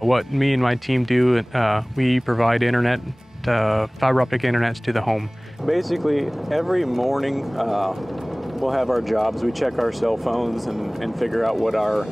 What me and my team do, uh, we provide internet, uh, fiber optic internets to the home. Basically, every morning uh, we'll have our jobs. We check our cell phones and, and figure out what our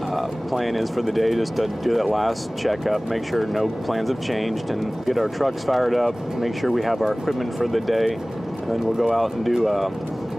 uh, plan is for the day, just to do that last checkup, make sure no plans have changed, and get our trucks fired up, make sure we have our equipment for the day, and then we'll go out and do a,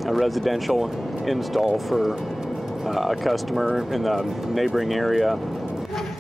a residential install for uh, a customer in the neighboring area.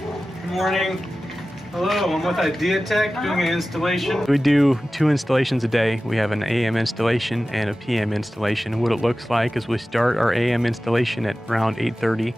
Good morning. Hello, I'm with IdeaTek doing an installation. We do two installations a day. We have an AM installation and a PM installation. And what it looks like is we start our AM installation at around 8.30,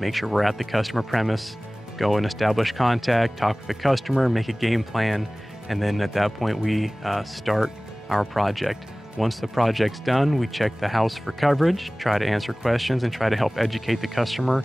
make sure we're at the customer premise, go and establish contact, talk with the customer, make a game plan, and then at that point we uh, start our project. Once the project's done, we check the house for coverage, try to answer questions, and try to help educate the customer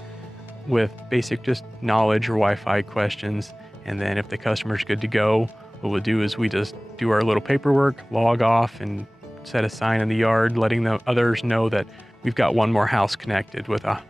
with basic just knowledge or Wi-Fi questions and then if the customer's good to go, what we'll do is we just do our little paperwork, log off, and set a sign in the yard letting the others know that we've got one more house connected with a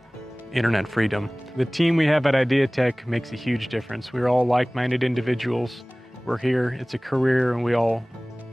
internet freedom. The team we have at IdeaTek makes a huge difference. We're all like-minded individuals. We're here, it's a career, and we all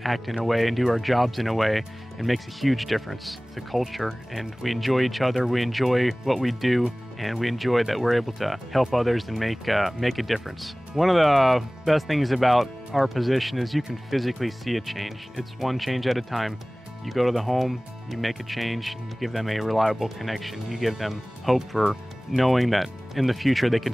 act in a way and do our jobs in a way and makes a huge difference. A culture and we enjoy each other, we enjoy what we do, and we enjoy that we're able to help others and make, uh, make a difference. One of the best things about our position is you can physically see a change. It's one change at a time. You go to the home, you make a change, and you give them a reliable connection. You give them hope for knowing that in the future they can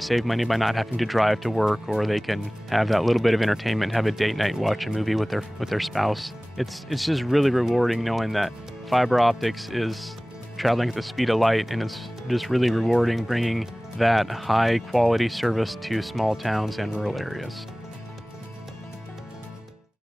save money by not having to drive to work or they can have that little bit of entertainment, have a date night, watch a movie with their with their spouse. It's it's just really rewarding knowing that fiber optics is traveling at the speed of light and it's just really rewarding bringing that high quality service to small towns and rural areas.